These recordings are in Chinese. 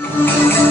Música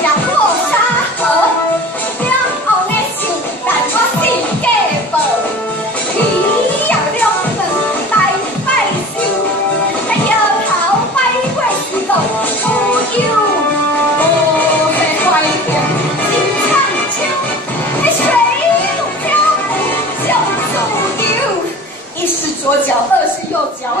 左脚二是右脚，高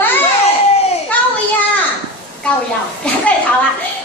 伟啊，高伟啊，不要再逃啊。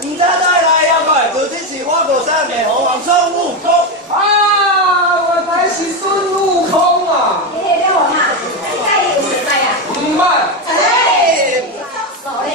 你再再来，是花果山美猴王孙悟空啊？我才是孙悟空啊？你听叫我吗？在演戏在呀？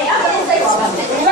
呀？唔系。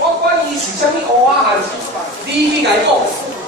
我管是乌鸦喊，你去来讲，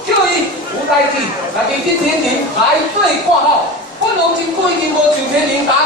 叫伊有代志，来去这天庭排队挂号，不能进观音阁，进天庭打。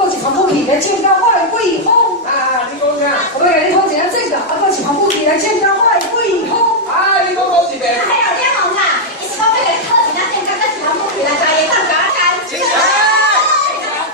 个正的，啊，搁是传武器来增加我的威风。啊，你讲啥？我要给你通一个正的，啊，搁是传武器来增加我的威风。啊，你讲讲一遍。还有天龙啊，你是讲要给你考一个正的，搁是传武器来加盐当加餐。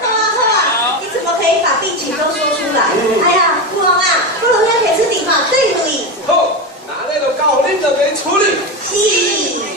好，你怎么可以把病情都说出来？哎呀，国王啊，不如让铁子你嘛对对。好，那你就交恁这边处理。是，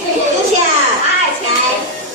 有啥？哎，起来，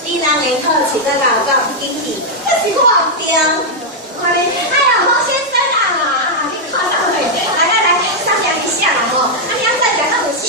你人会考试在搞搞惊喜，可是我唔掂。看你，哎呀，黄先生啊，你看到没？来来来，商量一下啦吼，啊，你要再讲到有戏。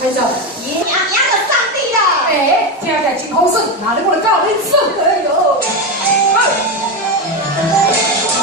开走。娘娘的上帝了。哎，听起来真好耍，那你我来教你耍。哎呦。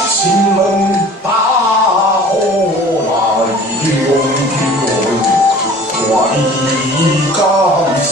新门大河来涌涌，万里江西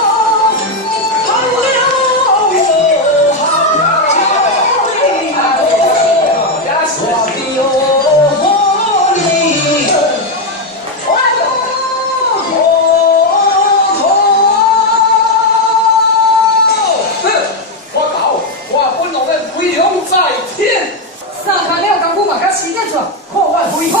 旗舰者破坏福利破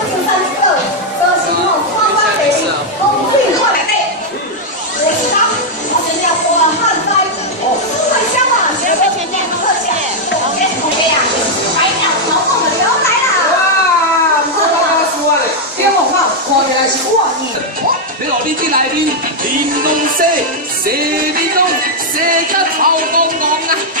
你这内面玲珑色，色玲珑，色甲头光光啊！哈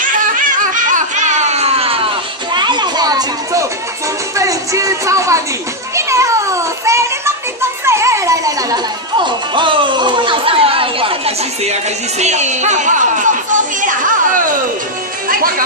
哈哈！来来来，看清楚，准备接招吧你！你来哦，色玲珑，玲珑色，哎，来来来来来，哦哦，我老上来，开始射啊，开始射啊！哈哈，送左边啦哈！哦，快搞，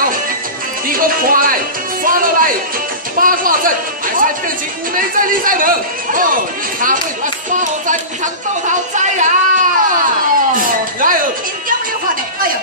你给我看来，刷落来，八卦阵，还是变形五雷阵，你再能？哦，一卡位，我刷好在五堂斗桃斋啦！哦，来哦！天中有看的，哎呦，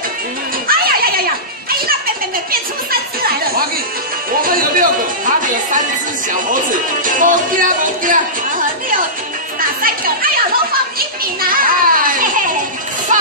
哎呀呀呀呀，哎，那变变变变出三只来了！我们有六个，他们有三只小猴子，我惊我惊！啊，六打三个，哎呀，龙凤一品啊！嘿嘿，上，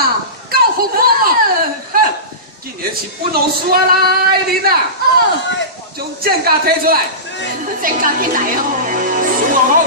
紧将证件交给我嘛。哼，今年是本王叔啊来临啊！哦，将证件摕出来。证件进来哦。叔王好，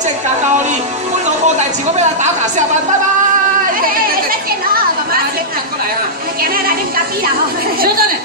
证件交你，本王无代志，我要来打卡下班，拜拜。哎哎，再见了，妈妈见转过来啊！今日来恁家比啦吼。小等咧，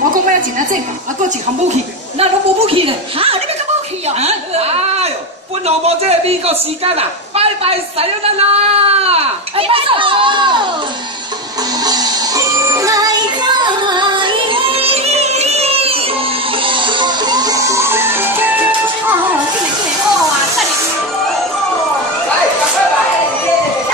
我讲要一件证件，啊，搁一项武器，那拢无武器咧。哈，你要跟我去哦？哎呦，本王无这个美国时间啊，拜拜，사요나 라！ 拜。